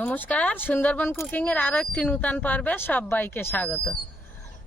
নমস্কার, সুন্দরবন কুকিং এর আরও একটি নূতন পর্বে সবাইকে স্বাগত।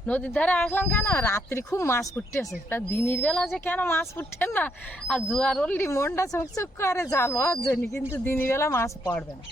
নদীর ধারে আসলাম কেন? রাত্রি খুব মাছ ফুটতেছে। তা দিনের বেলা যে কেন মাছ ফুটতেন না? আর জোয়ার উল্লি মনটা চকচক করে, জাল পাওয়ার জন্য কিন্তু দিনের বেলা মাছ পড়বে না।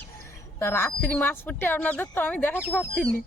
তা রাত্রি মাছ ফুটতে আপনাদের তো আমি দেখাতে পারছি নি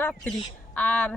রাত্রি, আর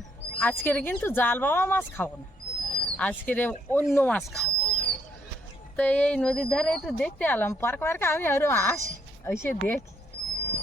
আজকের কিন্তু জাল বাবা মাছ খাব না। আজকের অন্য মাছ খাব। তো এই নদীর ধারে একটু দেখতে এলাম। পার্ক পার্কে আমি ওরকম আসি, এসে দেখি।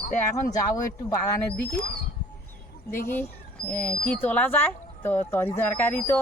তো এখন যাব একটু বাগানের দিকে। দেখি কি তোলা যায়। তো তরি তরকারি তো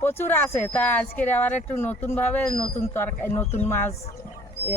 প্রচুর আছে। তা আজকের আবার একটু নতুনভাবে নতুন তরকারি নতুন মাছ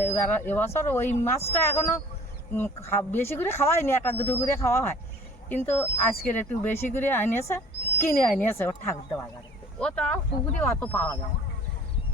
এবার এবছর ওই মাছটা এখনও বেশি করে খাওয়া হয়নি একটা দুটো করে খাওয়া হয়। কিন্তু আজকের একটু বেশি করে আনিয়েছে, কিনে আনিয়েছে ওর ঠাকুরদা বাজারে। ও তো পুকুরে অত পাওয়া যায় না।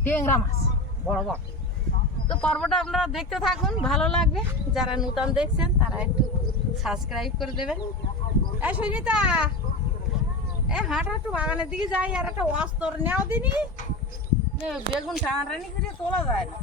টেংরা মাছ, বড় বড়। তো পর্বটা আপনারা দেখতে থাকুন ভালো লাগবে। যারা নূতন দেখছেন তারা একটু সাবস্ক্রাইব করে দেবেন। এই সুজিতা! এ হাঁটা একটু বাগানের দিকে যাই আর একটা অস্তর নেও দিনি। বেগুন টানাটানি করে তোলা যায় না।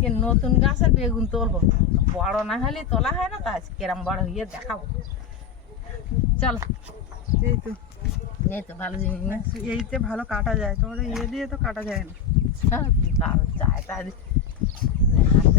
কে নতুন গাছের বেগুন তুলবো। বড় না হলে তোলা হয় না তা কেরম বড় হয়ে দেখাবো। চলো। এই তো। এই তো ভালো জিনিস না? এইতে ভালো কাটা যায়। তোমার ইয়ে দিয়ে তো কাটা যায় না। যায় তা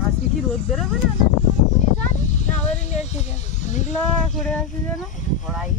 আজকে কি রোদ বেরোবে না মেঘলা করে আছে যেন ঘোড়াই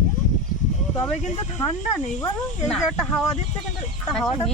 তবে কিন্তু ঠান্ডা নেই বলো এই একটা হাওয়া দিচ্ছে কিন্তু হাওয়াটা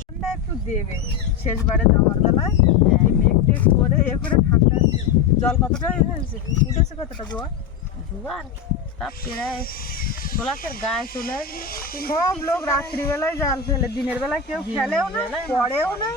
ঠান্ডা একটু দেবে শেষবারে দামার বেলায় মেঘ টেঘ করে এ করে ঠান্ডা জল কতটা উঠেছে কতটা জোয়ার। জোয়ার তা প্রায় গোলাপের গায়ে চলে সব লোক রাত্রিবেলায় জাল ফেলে দিনের বেলা কেউ ফেলেও না পড়েও না।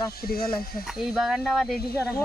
রাত্রিবেলায় এই বাগানটা আবার।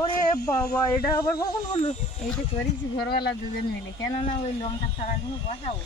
ওরে বাবা এটা আবার কখন হলো? এইটা করেছি ভোরবেলা দুজন মিলে। কেননা ওই লঙ্কা ছাড়াগুলো বসাবো।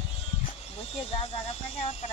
বসিয়ে যা জায়গা থাকে আবার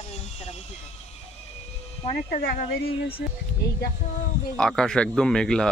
অনেকটা জায়গা বেরিয়ে গেছে। এই গাছেও আকাশ একদম মেঘলা।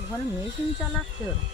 ওখানে মেশিন চালাচ্ছে ওরা।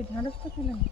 ওই ঢাঁড়সটা ফেলে না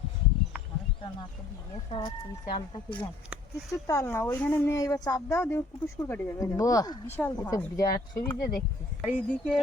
মানুষটা না তো দিয়ে সব তুই চালটা কি জান কিছু তাল না ওইখানে নিয়ে এবার চাপ দাও দিয়ে কুটুস করে কেটে যাবে। বাহ বিশাল। বিরাট সুবিধে দেখছি। আর এইদিকে?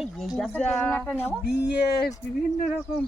বিয়ে বিভিন্ন রকম।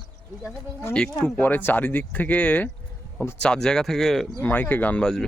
একটু পরে চারিদিক থেকে চার জায়গা থেকে মাইকে গান বাজবে।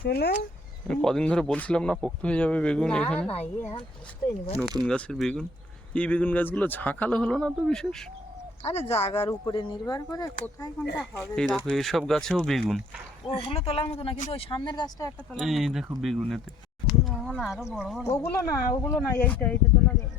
ছিল কদিন ধরে বলছিলাম না পোক্ত হয়ে যাবে বেগুন এখানে। ভাই। নতুন গাছের বেগুন। এই বেগুন গাছগুলো ঝাঁকালো হলো না তো বিশেষ? আরে জায়গার উপরে নির্ভর করে কোথায় কোনটা হবে এই দেখো এসব গাছেও বেগুন। ওগুলো তোলার মতো না কিন্তু ওই সামনের গাছটা একটা তোলা এই দেখো বেগুনেতে। এখন আরও বড় বড়। ওগুলো না ওগুলো না এইটা এইটা তোলা যাবে।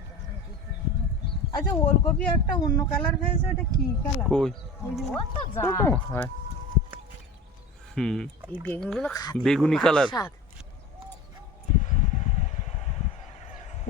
আচ্ছা ওলকপি একটা অন্য কালার হয়েছে ওটা কি কালার? কই? ও যা। ওরকম হয়। হুম। এই বেগুনগুলো খাতে বেগুনি কালার।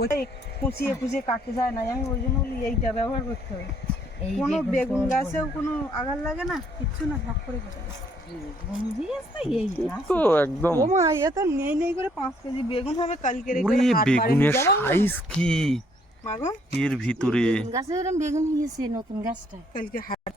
ওটা কুচিয়ে কুচিয়ে কাটতে যায় না আমি ওই জন্য বলি এইটা ব্যবহার করতে হবে। কোনো বেগুন গাছেও কোনো আঘাত লাগে না? কিচ্ছু না ঝাপ করে কেটে গাছ। তো একদম। ও এ তো নেই নেই করে পাঁচ কেজি বেগুন হবে কালকে বেগুনের সাইজ কি? এর ভিতরে। গাছে বেগুন হয়েছে নতুন গাছটা। কালকে হাট।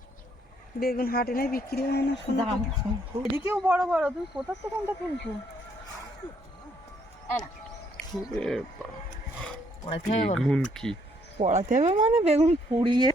বেগুন হাটে নেই বিক্রি হয় না দাম এদিকেও বড় বড় তুমি কোথা থেকে কোনটা তুলছো। বেগুন কি? পড়াতে হবে মানে বেগুন পুড়িয়ে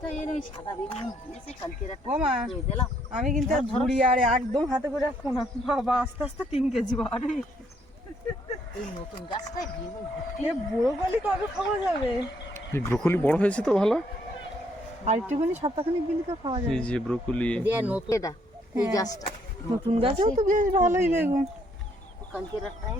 আমি কিন্তু আর ঝুড়ি আর একদম হাতে করে রাখব না। বাবা আস্তে আস্তে তিন কেজি বাড়ে। এই নতুন গাছটায় কবে খাওয়া যাবে? এই ব্রোকলি বড় হয়েছে তো ভালো? আর একটুখানি সপ্তাহখানিক দিলে তো খাওয়া যাবে। এই যে ব্রোকলি। দেয়া নতুন এটা এই হ্যাঁ। গাছটা। নতুন গাছেও তো বেশ ভালোই বেগুন। কালকে রাতটায়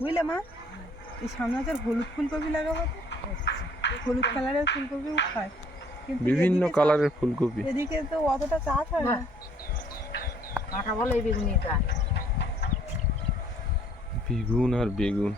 বুঝলে মা? এই সামনে হচ্ছে হলুদ ফুলকপি লাগাবো হলুদ কালারের ফুলকপিও খায়। বিভিন্ন কালারের ফুলকপি। এদিকে তো অতটা চাষ হয় না। কাঁটা বলো এই বেগুনের গাছ বেগুন আর বেগুন।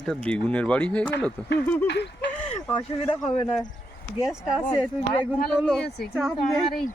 এটা বেগুনের বাড়ি হয়ে গেল তো? অসুবিধা হবে না। গেস্ট আছে তুমি বেগুন তোলো। চাপ নেই।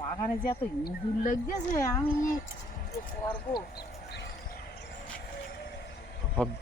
বাগানে যে এত ইঁদুর লাগতেছে আমি করব?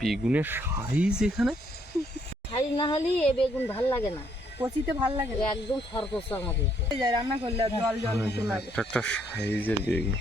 বেগুনের সাইজ এখানে? সাইজ না হলে এ বেগুন ভালো লাগে না। কচিতে ভালো লাগে না। একদম এই যায় রান্না করলে জল জল মতো লাগে। একটা সাইজের বেগুন।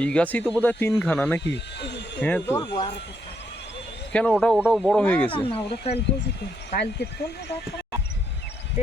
এই গাছই তো বোধহয় তিনখানা নাকি? হ্যাঁ তো। কেন ওটা ওটাও বড় হয়ে গেছে? না ওটা কালকে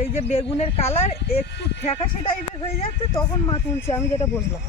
এই যে বেগুনের কালার একটু ফ্যাকাশে টাইপের হয়ে যাচ্ছে তখন মা তুলছে আমি যেটা বসলাম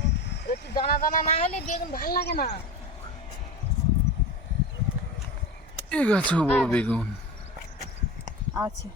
একটু দানা দানা না হলে বেগুন ভালো লাগে না। বড় বেগুন। আছে।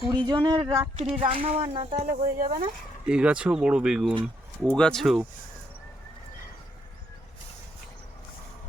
কুড়ি জনের রাত্রি রান্না বান্না তাহলে হয়ে যাবে না? এই গাছেও বড় বেগুন ও গাছেও।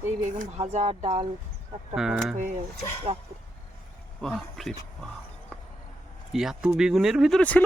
এই বেগুন ভাজা ডাল একটা হ্যাঁ। হয়ে যাবে। রাত্রি বাপরে বাপ। এত বেগুনের ভিতরে ছিল?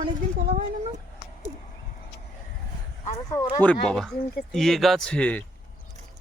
অনেকদিন তোলা হয় না? ওরা ওরে বাবা ইয়ে গাছে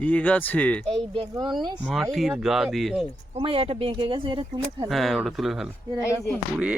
ইয়ে গাছে। এই বেগুনি মাটির গা দিয়ে। ও মা এটা বেঁকে গেছে এটা তুলে ফেলে। হ্যাঁ ওটা তুলে ফেলো। এই যে। ওরে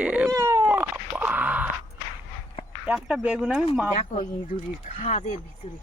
একটা বেগুন আমি মা দেখো ইঁদুরির খাদের ভিতরে।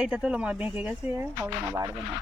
এইটা তোলো মা বেঁকে গেছে হবে না বাড়বে না।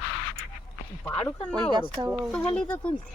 বাড়ুক না ওই হলেই তো তুলতে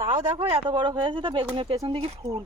তাও দেখো এত বড় হয়েছে তো বেগুনের পেছন দিকে ফুল।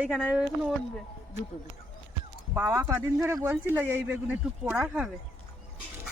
এইখানে এখন উঠবে। দুটো দুটো। বাবা কদিন ধরে বলছিল এই বেগুন একটু পোড়া খাবে।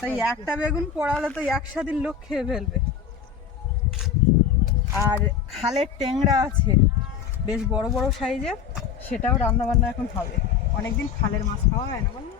তাই একটা বেগুন পোড়ালে তো একসাথে লোক খেয়ে ফেলবে। আর খালের ট্যাংরা আছে বেশ বড় বড় সাইজের সেটাও রান্না বান্না এখন হবে। অনেকদিন খালের মাছ খাওয়া হয় না বলো?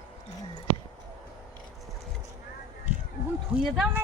এখন ধুয়ে দাও না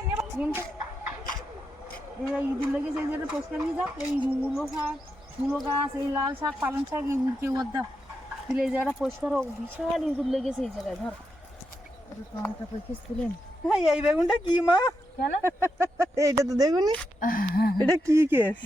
এই যে ইঁদুর লেগেছে এই যেটা পরিষ্কার নিয়ে যাও এই মূলো শাক মূলো গাছ এই লাল শাক পালং শাক এই উড়কে ওর দাও তুলে এই জায়গাটা পরিষ্কার হোক বিশাল ইঁদুর লেগেছে এই জায়গায় ধর। এটা টমেটো পরিষ্কার তুলেন হ্যাঁ এই বেগুনটা কি মা? কেন? এইটা তো দেখুনি। এটা কি কেস?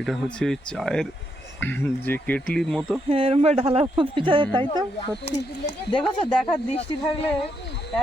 এটা হচ্ছে চায়ের যে কেটলির মতো। এরম ভাবে ঢালার মতো চাই, তাই তো? সত্যি। দেখেছ দেখার দৃষ্টি থাকলে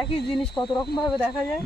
একই জিনিস কত রকম ভাবে দেখা যায়।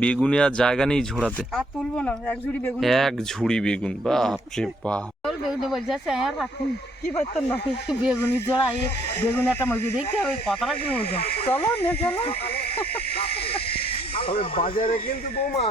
বেগুনে আর জায়গা নেই ঝোড়াতে। আর তুলবো না এক ঝুড়ি বেগুন। এক ঝুড়ি বেগুন বাপরে বাপ। বেগুনে বলছে আছে আর রাখুন কি পারতাম না? বেগুনি জোড়া এই বেগুন একটা মুরগি দেখতে হবে কতটা কি বলছো? চলো নে চলো। তবে বাজারে কিন্তু বৌমা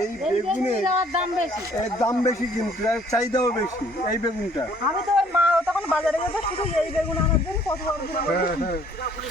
এই বেগুনে দাম বেশি। এর দাম বেশি কিন্তু এর চাহিদাও বেশি এই বেগুনটা আমি তো মা তখন বাজারে যেতে শুধু এই বেগুন আমার জন্য কত বড়। হ্যাঁ হ্যাঁ।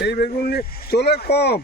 এই বেগুন তোলে কম।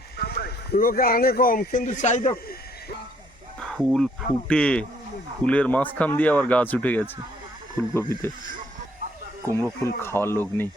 লোকে আনে কম, কিন্তু চাহিদা ফুল ফুটে, ফুলের মাঝখান দিয়ে আবার গাছ উঠে গেছে ফুলকপিতে। কুমড়ো ফুল খাওয়ার লোক নেই।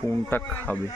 কোনটা খাবে?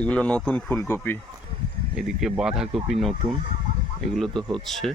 এগুলো নতুন ফুলকপি। এদিকে বাঁধাকপি নতুন। এগুলো তো হচ্ছে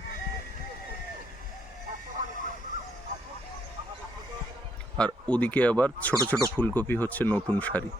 আর ওদিকে আবার ছোট ছোট ফুলকপি হচ্ছে নতুন শাড়ি।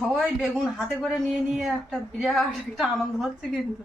সবাই বেগুন হাতে করে নিয়ে নিয়ে একটা বিরাট একটা আনন্দ হচ্ছে কিন্তু।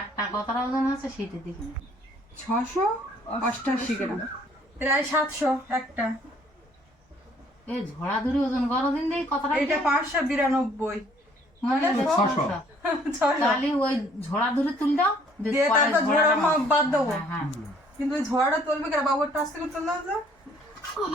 একটা কতটা ওজন আছে সেটা দেখি। ছশো অষ্টাশি গ্রাম। প্রায় সাতশো একটা। এই ঝোড়া ধরে ওজন করো দিন দেখি কতটা এটা পাঁচশো বিরানব্বই। তাহলে ওই ঝোড়া ধরে তুল দাও দিয়ে তারপর ঝোড়া বাদ দেবো। হ্যাঁ, হ্যাঁ। কিন্তু ওই ঝোড়াটা তুলবে কেন? বাবুর টাচ থেকে তুলতে হবে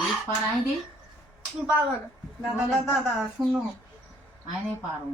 এই পার আই রে দাদা দাদা দাদা শূন্য হোক। আই নেই পারব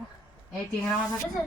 না। এই টিংরা মাছ আছে?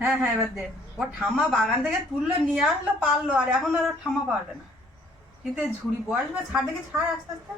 হ্যাঁ হ্যাঁ এবার দে। ও ঠামা বাগান থেকে তুললো নিয়ে আসলো পারল আর এখন আর ওর ঠামা পারবে না। কিন্তু ঝুড়ি বয়স বা ছাড় দেখে ছাড় আস্তে আস্তে।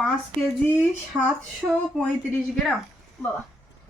পাঁচ কেজি সাতশো পঁয়ত্রিশ গ্রাম।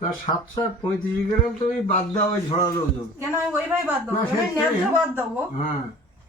তার সাতশো পঁয়ত্রিশ গ্রাম তো ওই বাদ দেওয়া ওই ঝোড়ার ওজন। কেন আমি ওই ভাই বাদ দেবো আমি ন্যায্য। বাদ দেবো হ্যাঁ।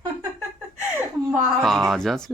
কাজ আছে।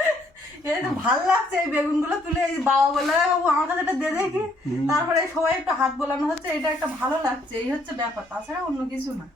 এই তো ভালো লাগছে এই বেগুনগুলো তুলে এই বাবা বলে বাবু আমার কাছে এটা দে দেখি। তারপরে সবাই একটু হাত বোলানো হচ্ছে এটা একটা ভালো লাগছে এই হচ্ছে ব্যাপার। তাছাড়া অন্য কিছু না।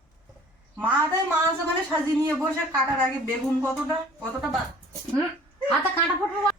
মা দেয় মা আছে মানে সাজিয়ে নিয়ে বসে কাটার আগে বেগুন কতটা কতটা বাদ হুম হাতে কাটা ফুটবো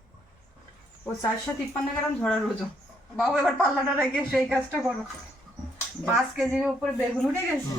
ও চারশো তিপ্পান্ন গ্রাম ঝরার ওজন। বাবু এবার পাল্লাটা রেখে সেই কাজটা করো। পাঁচ কেজির উপরে বেগুন উঠে গেছে।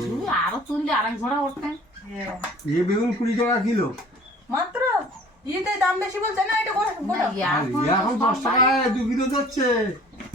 আরও তুললে আরেক ঝোড়া উঠতে। হ্যাঁ। এ বেগুন কুড়ি টাকা কিলো। মাত্র? ইয়েতে দাম বেশি বলছে না এটা গোটা। এখন দশ টাকায় দু কিলো যাচ্ছে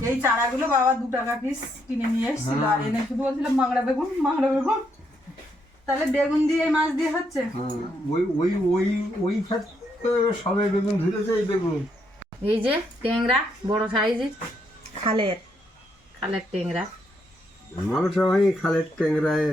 এই চারাগুলো বাবা দু টাকা পিস কিনে নিয়ে এসেছিল। আর এনে শুধু বলছিলাম মাংড়া বেগুন মাংড়া বেগুন। তাহলে বেগুন দিয়ে এই মাছ দিয়ে হচ্ছে? হ্যাঁ, ওই ওই ওই ওই সবে বেগুন ধরেছে এই বেগুন। এই যে ট্যাংরা বড় সাইজের। খালের। কালের ট্যাংরা। মানুষ হয় খালের ট্যাংরায়।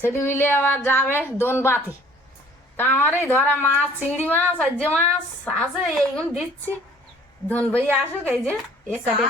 সেটি মিলে আবার যাবে দোনবাতি তা আমার এই ধরা মাছ চিংড়ি মাছ আর যে মাছ আছে এইগুলো দিচ্ছি। ধন ভাই আসুক এই যে কাটে।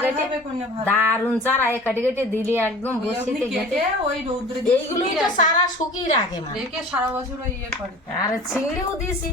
দারুণ চারা এ কাটে কাটে দিলে একদম বসিতে কেটে ওই রৌদ্রে এইগুলোই তো সারা শুকিয়ে রাখে মা। রেখে সারা বছর ইয়ে করে। আর চিংড়িও দিয়েছি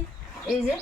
এই যে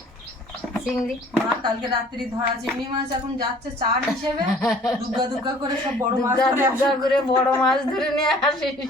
চিংড়ি। মা কালকে রাত্রি ধরা চিংড়ি মাছ এখন যাচ্ছে চার হিসেবে। দুগ্গা দুগ্গা করে সব বড় মাছ ধরে করে বড় মাছ ধরে নিয়ে আসে।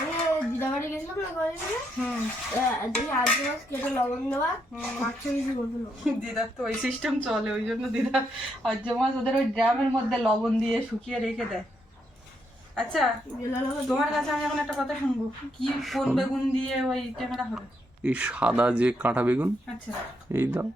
আমি দিদাবাড়ি গেছিলাম না কয়েকদিন দেখি আজকে মাছ কেটে লবণ দেওয়া করবে দিদার তো ওই সিস্টেম চলে ওই জন্য দিদা অজ্জ মাছ ওদের ওই ড্রামের মধ্যে লবণ দিয়ে শুকিয়ে রেখে দেয়। আচ্ছা তোমার কাছে আমি এখন একটা কথা শুনব। কি কোন বেগুন দিয়ে ওই ট্যাংরা হবে? এই সাদা যে কাঁটা বেগুন আচ্ছা। এই দাও।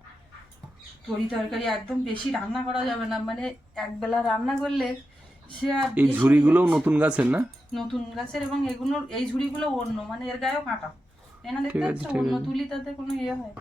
তরি তরকারি একদম বেশি রান্না করা যাবে না। মানে একবেলা রান্না করলে এই ঝুড়িগুলোও নতুন গাছের না? নতুন গাছের এবং এগুলোর এই ঝুড়িগুলো অন্য মানে এর গায়েও কাটা। তাই না দেখতে পাচ্ছ অন্য তুলি তাতে কোনো ইয়ে হয়।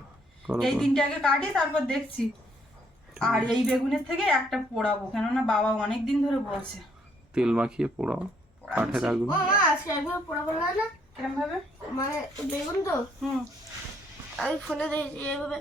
এই। তিনটে আগে কাটি তারপর দেখছি। আর এই বেগুনের থেকে একটা পোড়াবো কেননা বাবা অনেক দিন ধরে বলছে। তেল মাখিয়ে পোড়াও কাঠের আগুন ও মা আজকে একবার পোড়া করলে না? কিরম ভাবে? মানে বেগুন তো? হুম। আমি ফোনে দেখছি এভাবে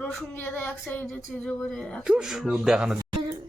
রসুন দিয়ে দেয় এক সাইডে চিজো করে এক সুর দেখানো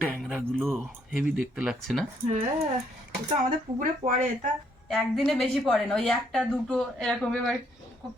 ট্যাংরা গুলো হেভি দেখতে লাগছে না? হ্যাঁ এটা আমাদের পুকুরে পড়ে তা একদিনে বেশি পড়ে না ওই একটা দুটো এরকম এবার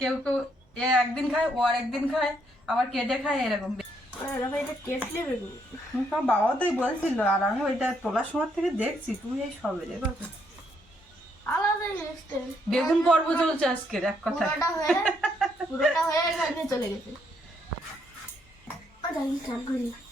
কেউ কেউ এ একদিন খায় ও আর একদিন খায় আবার কেটে খায় এরকম। বাবাও তাই বলছিল আর আমি ওইটা তোলার সময় থেকে দেখছি তুই এই সবে রে আলাদা বেগুন পর্ব চলছে আজকের এক কথা পুরোটা হয়ে পুরোটা হয়ে চলে গেছে।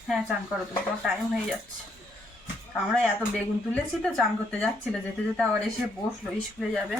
হ্যাঁ চান করো তুমি তোমার টাইম হয়ে যাচ্ছে। আমরা এত বেগুন তুলেছি তো চান করতে যাচ্ছিল যেতে যেতে আবার এসে বসল স্কুলে যাবে।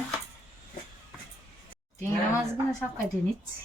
ট্যাংরা মাছগুলো সব কাটিয়ে নিচ্ছি।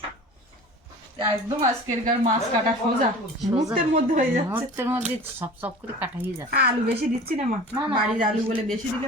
একদম আজকের কার মাছ কাটা সোজা। মুহূর্তের মধ্যে হয়ে যাচ্ছে। মুহূর্তের মধ্যে সব সব করে কাটা হয়ে যাচ্ছে আলু বেশি দিচ্ছি না মা। বাড়ির আলু বলে বেশি দিলে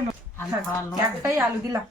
আলু। একটাই আলু দিলাম।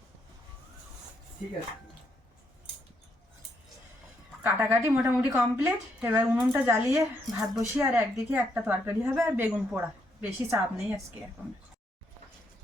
কাটাকাটি মোটামুটি কমপ্লিট এবার উনুনটা জ্বালিয়ে ভাত বসিয়ে আর একদিকে একটা তরকারি হবে আর বেগুন পোড়া। বেশি চাপ নেই আজকে এখন।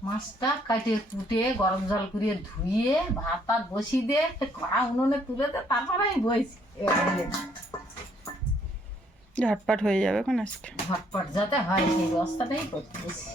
মাছটা কাটিয়ে কুটে গরম জল করিয়ে ধুয়ে ভাত টাত বসিয়ে দিয়ে কড়া উনুনে তুলে দে তারপর আমি বইছি। ঝটপট হয়ে যাবে এখন আজকে। ঝটপট যাতে হয় সেই ব্যবস্থাটাই করতেছি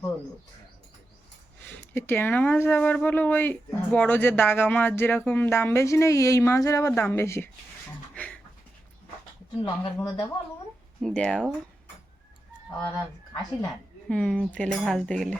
হলুদ। ট্যাংরা মাছ আবার বলো ওই বড় যে দাগা মাছ যেরকম দাম বেশি নেই এই মাছের আবার দাম বেশি? লঙ্কার গুঁড়ো দেবো দেও। আর কাশি লাগে? হুম তেলে ভাজতে গেলে।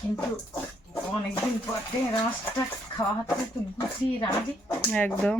কিন্তু অনেকদিন পর ট্যাংরা মাছটা খাওয়া হচ্ছে একটু গুছিয়ে রাঁধি একদম।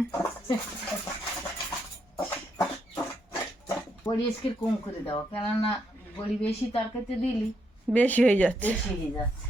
বড়ি আজকে কম করে দেবো কেননা বড়ি বেশি তরকারিতে দিলি বেশি হয়ে যাচ্ছে। বেশি হয়ে যাচ্ছে।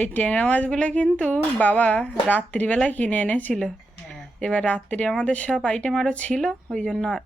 এই ট্যাংরা মাছগুলো কিন্তু বাবা রাত্রিবেলায় কিনে এনেছিল। হ্যাঁ। এবার রাত্রি আমাদের সব আইটেম আরও ছিল ওই জন্য আর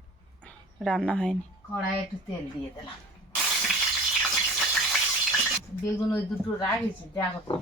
রান্না হয়নি। কড়াই একটু তেল দিয়ে দিলাম। বেগুন ওই দুটো রাখেছি দেখো তো।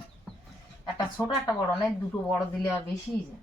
একটা ছোট একটা বড় নেই দুটো বড় দিলে আর বেশি যায়।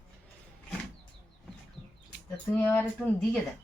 তা তুমি আবার একটু দিকে দাও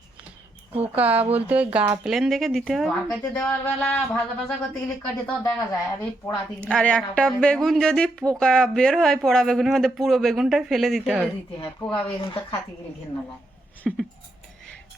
পোকা বলতে ওই গা প্লেন দেখে দিতে হবে। তরকারিতে দেওয়ার বেলা ভাজা ভাজা করতে গেলে কেটে তো দেখা যায়। আর এই পোড়াতে গেলে আর একটা বেগুন যদি পোকা বের হয় পোড়া বেগুনের মধ্যে পুরো বেগুনটাই ফেলে দিতে হবে। দিতে হয়। পোকা বেগুন তো খাতে গেলে ঘেন্না লাগে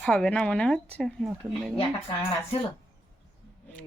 হবে না মনে হচ্ছে নতুন বেগুন। একটা কাঁকড়া ছিল।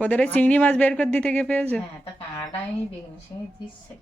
ওদের ওই চিংড়ি মাছ বের করে দিতে গিয়ে পেয়েছ? হ্যাঁ তা কাঁকড়াটা আমি বেগুনের সঙ্গে দিচ্ছি।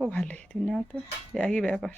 ও ভালোই তুই নাও তো একই ব্যাপার।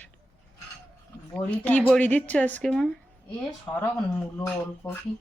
কি বড়ি দিচ্ছ আজকে মা? এ সরব মূলো ওলকপি।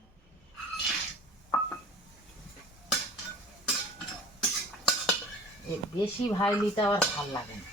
এ বেশি ভাইলি তো আবার ভালো লাগে না।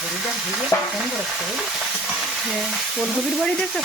বড়িটা ভেজে পছন্দ? হ্যাঁ ফুলকপির বড়ি দেখো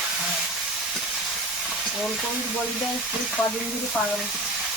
ওলকপির বড়ি দেয় পুরো কদিন ধরে পাগল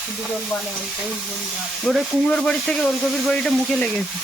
শুধু জল বলে ওলকপির বড়ি ওটা কুমড়োর বড়ির থেকে ওলকপির বড়িটা মুখে লেগেছে।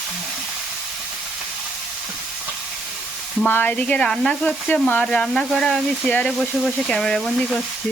মা এদিকে রান্না করছে মার রান্না করা আমি চেয়ারে বসে বসে ক্যামেরাবন্দি করছি।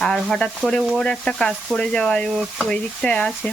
আর হঠাৎ করে ওর একটা কাজ পড়ে যাওয়ায় ও একটু ওই দিকটায় আছে।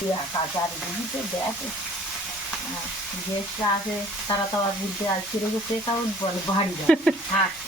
যাও থাক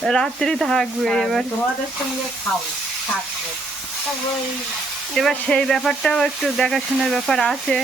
রাত্রি থাকবে এবার। তোমাদের সঙ্গে খাও থাকবে। এবার সেই ব্যাপারটাও একটু দেখাশোনার ব্যাপার আছে।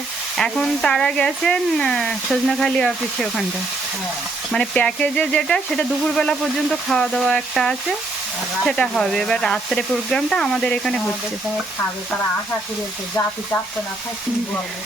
এখন তারা গেছেন সজনাখালী অফিসে ওখানটা মানে প্যাকেজে যেটা, সেটা দুপুরবেলা পর্যন্ত খাওয়া দাওয়া একটা আছে। সেটা হবে। এবার রাত্রে প্রোগ্রামটা আমাদের এখানে হচ্ছে।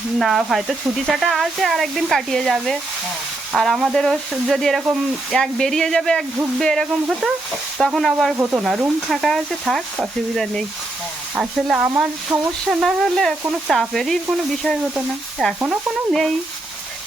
না হয়তো ছুটি ছাটা আছে আর একদিন কাটিয়ে যাবে। হ্যাঁ। আর আমাদেরও যদি এরকম এক বেরিয়ে যাবে এক ঢুকবে এরকম হতো তখন আবার হতো না। রুম ফাঁকা আছে থাক অসুবিধা নেই। হ্যাঁ। আসলে আমার সমস্যা না হলে কোনো চাপেরই কোনো বিষয় হতো না। এখনও কোনো নেই।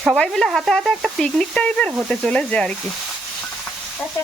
সবাই মিলে হাতে হাতে একটা পিকনিক টাইপের হতে চলেছে আর কি। তাতে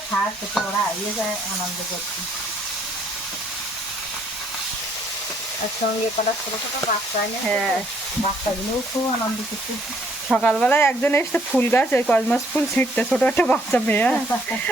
তো ওরা যায় আনন্দ করছে আর সঙ্গে কটা ছোটো ছোটো বাচ্চা এনে হ্যাঁ। বাচ্চাগুলোও খুব আনন্দ করছে সকালবেলায় একজন এসে ফুল গাছ ওই কসমস ফুল ছিঁড়তে ছোটো একটা বাচ্চা মেয়ে হ্যাঁ।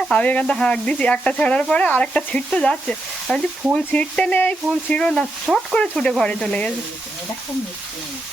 আমি এখান থেকে হাঁক দিছি একটা ছেড়ার পরে আরেকটা ছিঁড়তে যাচ্ছে। আমি ফুল ছিঁড়তে নেই ফুল ছিঁড়ো না চট করে ছুটে ঘরে চলে গেছে।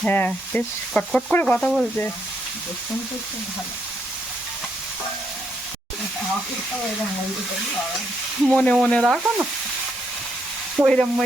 হ্যাঁ বেশ কটকট করে কথা বলছে। ভালো আমাকে তো এরকম বলতে পারি বাবা। মনে মনে রাখো না। ওইরম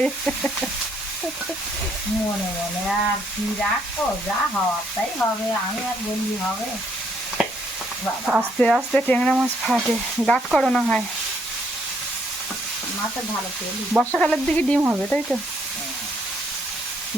মনে মনে আর কি রাখো যা হওয়ার তাই হবে আমি আর বললি হবে। আস্তে আস্তে ট্যাংরা মাছ ফাটে গাট করো না হয়। মাথা ভালো তেল। বর্ষাকালের দিকে ডিম হবে তাই তো?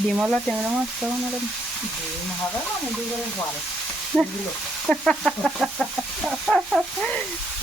ডিমওয়ালা ট্যাংরা মাছ আর ডিম হবে মানে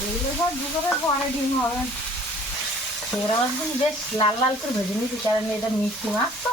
এগুলো সব দুপুরের পরে ডিম হবে। সেরা মাছগুলো বেশ লাল লাল করে ভেজে নিতে কারণ এটা মিষ্টি মাছ তো।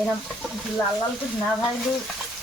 এরকম লাল লাল করে না ভাজলে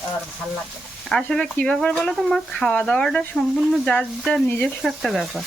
আর ভালো লাগবে না। আসলে কি ব্যাপার বলো তো মা? খাওয়া দাওয়াটা সম্পূর্ণ যার যার নিজস্ব একটা ব্যাপার।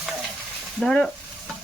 ধরো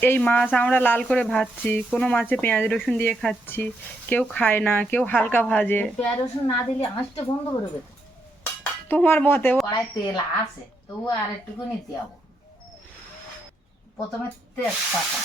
এই মাছ আমরা লাল করে ভাজছি কোনো মাছে পেঁয়াজ রসুন দিয়ে খাচ্ছি কেউ খায় না কেউ হালকা ভাজে। পেঁয়াজ রসুন না দিলে আঁচটা বন্ধ করে তোমার মতে কড়াই তেল আছে তবু আর একটুখানি দেবো প্রথমে তেজপাতা,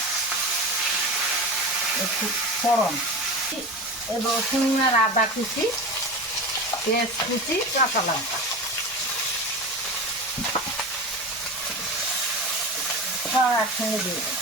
একটু ফোড়ন রসুন আর আদা কুচি পেঁয়াজ কুচি কাঁচা লঙ্কা। সব একসঙ্গে দিয়ে দেবো।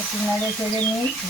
একটু নাড়ে চেড়ে নিয়েছি।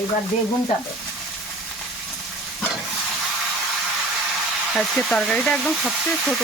এইবার বেগুনটা দেবো। আজকে তরকারিটা একদম সবচেয়ে ছোট।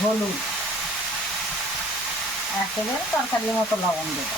হলুদ। একেবারে তরকারির মতো লবণ দেবো।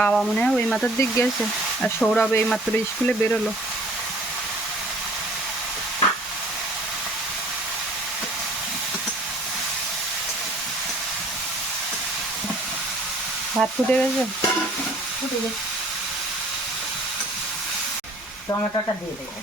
বাবা মনে হয় ওই মাথার দিক গেছে আর সৌরভ এই মাত্র স্কুলে বেরোলো। ভাত ফুটে গেছে? ফুটে গেছে। টমেটোটা দিয়ে দেবো।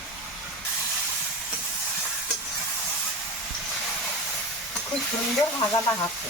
খুব সুন্দর ভাজাটা হচ্ছে।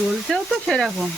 বলছেও তো সেরকম।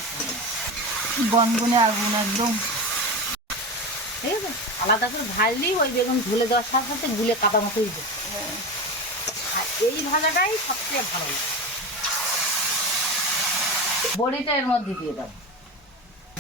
গনগনে আগুন একদম। ঠিক আছে আলাদা করে ভাজলেই ওই বেগুন ঝুলে দেওয়ার সাথে সাথে গুলে কাদা মতো হয়ে আর এই ভাজাটাই সবচেয়ে ভালো লাগে। বড়িটা এর মধ্যে দিয়ে দাও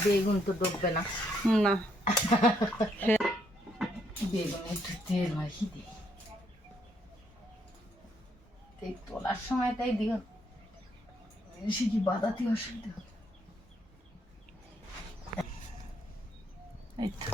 বেগুন তো ডুববে না। না। বেগুন একটু তেল মাখি দিই তোলার সময় তাই দিও বেশি কি বাদাতি অসুবিধা এই তো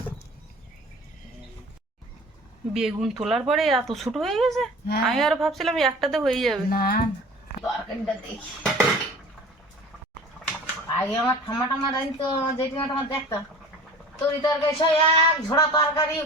বেগুন তোলার পরে এত ছোট হয়ে গেছে? হ্যাঁ। আমি আর ভাবছিলাম একটাতে হয়ে যাবে। না তরকারিটা দেখি। আগে আমার ঠাম্মা টাম্মা জানি তো জেঠিমা টাম্মা দেখতাম তরি তরকারি সব এক ঝোড়া তরকারি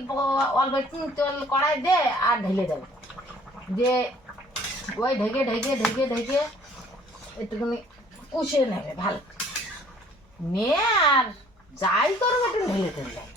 অল্প তিন তেল কড়াই দে আর ঢেলে দেবে। দিয়ে ওই ঢেকে ঢেকে ঢেকে ঢেকে একটুখানি কুচিয়ে নেবে, ভালো নিয়ে আর যাই করব একটু ঢেলে দেয়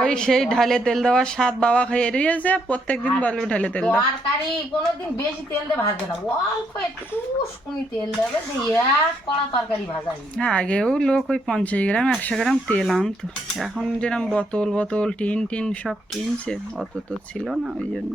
ওই সেই ঢালে তেল দেওয়ার স্বাদ বাবা খাইয়ে দিয়েছে প্রত্যেকদিন বলবে ঢালে তেল দাও। তরকারি কোনোদিন বেশি তেল দিয়ে ভাজবে না। অল্প একটু শুনি তেল দেবে দিয়ে কড়া তরকারি ভাজাই হ্যাঁ আগেও লোক ওই পঞ্চাশ গ্রাম একশো গ্রাম তেল আনতো। এখন যেরকম বোতল বোতল টিন টিন সব কিনছে অত তো ছিল না ওই জন্য।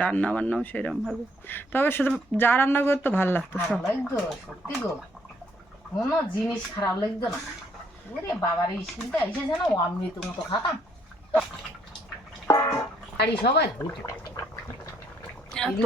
রান্না বান্নাও সেরকম ভাবে। তবে শুধু যা রান্না করতো ভালো লাগতো সব। লাগতো সত্যি গো। কোনো জিনিস খারাপ লাগতো না। বাবার এই স্কুলটা এসেছে না ও অমৃত মতো খাতাম। সবাই?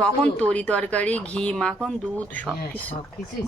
তখন তরি তরকারি ঘি মাখন দুধ সব হ্যাঁ, কিছু। সব কিছুই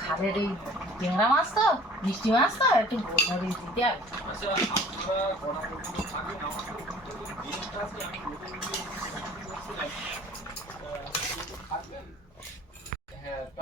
খালের এই ট্যাংরা মাছ তো মিষ্টি মাছ তো একটু গোলমরিচ দিতে হবে।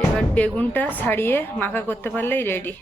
এবার বেগুনটা ছাড়িয়ে মাখা করতে পারলেই রেডি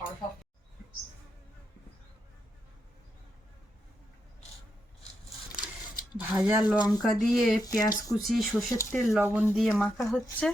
ভাজা লঙ্কা দিয়ে পেঁয়াজ কুচি সর্ষের তেল লবণ দিয়ে মাখা হচ্ছে।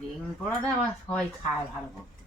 বেগুন পোড়াটা আবার সবাই খায় ভালো করতে।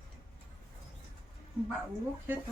বাবুও খেত।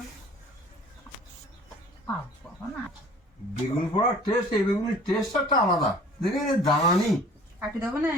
পাবো পাবো না। বেগুন পোড়ার টেস্ট এই বেগুনের টেস্ট একটা আলাদা। দেখে দানা নেই। কাটি দেবো না?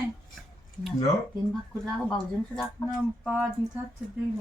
তিন ভাগ করে রাখো বাবুজন তো রাখো না পা দিতে হচ্ছে দেখব।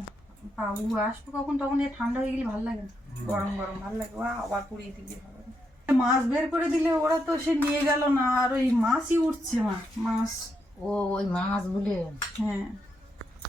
বাবু আসবে কখন তখন এ ঠান্ডা হয়ে গেলে ভালো লাগে না। গরম গরম ভালো লাগে। আবার পুড়িয়ে দিলে ভালো লাগে। মাছ বের করে দিলে ওরা তো সে নিয়ে গেল না আর ওই মাছই উঠছে মা মাছ। ও ওই মাছ বলে? হ্যাঁ।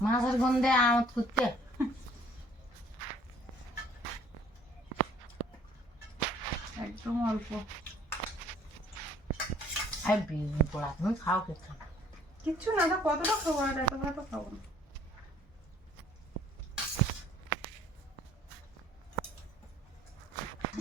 মাছের গন্ধে আমত করতে? একদম অল্প। আর বেগুন পোড়া তুমি খাও কে খাও? কিচ্ছু না কতটা খাব আর এত ভাত খাব না।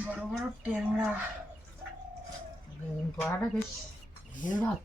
বড় বড় ট্যাংরা। বেগুন পোড়াটা বেশ ভিড় ভাগ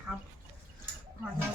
খাব।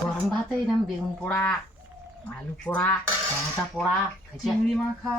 গরম ভাতে এরকম বেগুন পোড়া আলু পোড়া টমেটো পোড়া চিংড়ি মাখা।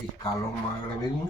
এই কালো মাগড়া বেগুন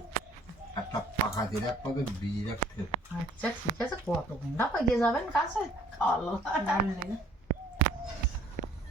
একটা পাখা দিয়ে এক পাতে বীজ রাখতে। আচ্ছা ঠিক আছে কত ঘণ্টা পেয়ে যাবেন কাছে। খাওয়ালো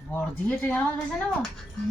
বড় দিয়ে ট্রেন আমার বেছে নেব?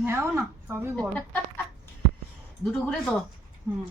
নেও না সবই বড়। দুটো করে তো। হুম।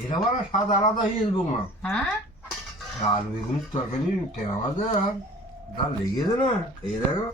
এর আবার স্বাদ আলাদা হয়ে যাবে মা। হ্যাঁ? আলু বেগুনের তরকারি ভাজা যা লেগেছে না খেয়ে দেখো।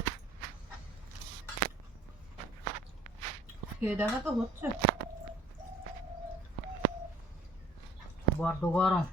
খেয়ে দেখা তো হচ্ছে। বড্ড গরম।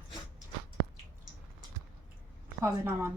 হবে না মান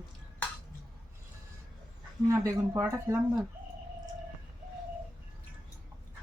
না বেগুন পোড়াটা খেলাম ভালো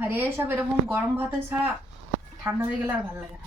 আর এসব এরকম গরম ভাতের ছাড়া ঠান্ডা হয়ে গেলে আর ভালো লাগে না।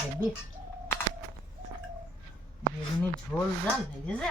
দেখবি? বেগুনের ঝোল যা লেগেছে।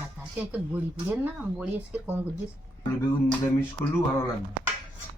আর তাকে একটু বড়ি পুড়েন না বড়ি আজকে কম করে দিস। আলু বেগুন নিরামিষ করলেও ভালো লাগবে।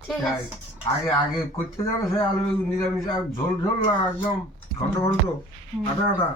ঠিক আছে। আগে আগে করতে সে আলু বেগুন নিরামিষ আর ঝোল ঝোল না একদম। ঘন্ট ঘন্ট আটা আটা।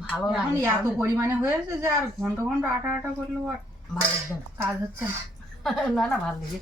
ভালো এখন এত পরিমাণে হয়েছে যে আর ঘণ্টা ঘণ্টা আটা আটা করলেও আর ভালো কাজ হচ্ছে না। না না ভালো লাগে।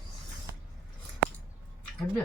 বুঝলি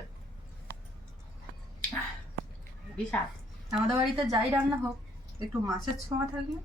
বিশাল। আমাদের বাড়িতে যাই রান্না হোক একটু মাছের ছোঁয়া থাকলে।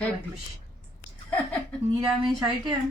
নিরামিষ আইটেম।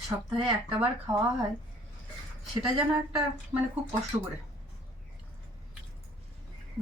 সপ্তাহে একটা বার খাওয়া হয়। সেটা যেন একটা মানে খুব কষ্ট করে।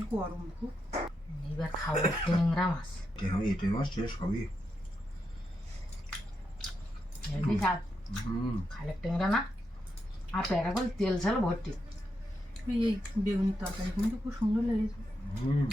গরম খুব। এবার খাব ট্যাংরা মাছ। মাছ হুম। খালের ট্যাংরা না আর তেল ছিল ভর্তি। এই বেগুনের তরকারি কিন্তু খুব সুন্দর লেগেছে। হুম।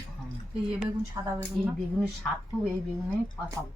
এই বেগুন সাদা বেগুন এই বেগুনের স্বাদ তো এই বেগুনে পাতাবো।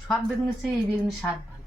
সব বেগুনের চেয়ে এই বেগুনের স্বাদ ভালো।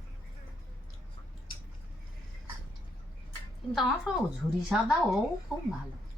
কিন্তু আমার সব ঝুরি সাদা ও খুব ভালো।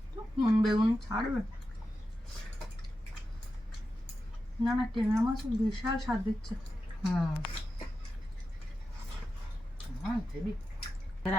বেগুন ছাড়বে। না না টেংরা মাছ বিশাল স্বাদ দিচ্ছে। হ্যাঁ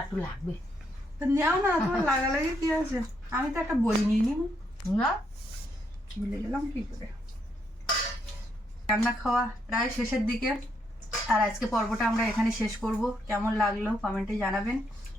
একটু লাগবে। তো নেও না তোমার লাগালাগি কি আছে? আমি তো একটা বই নিয়ে নিই না? ভুলে গেলাম কি করে? রান্না খাওয়া প্রায় শেষের দিকে। আর আজকে পর্বটা আমরা এখানে শেষ করব। কেমন লাগল কমেন্টে জানাবেন।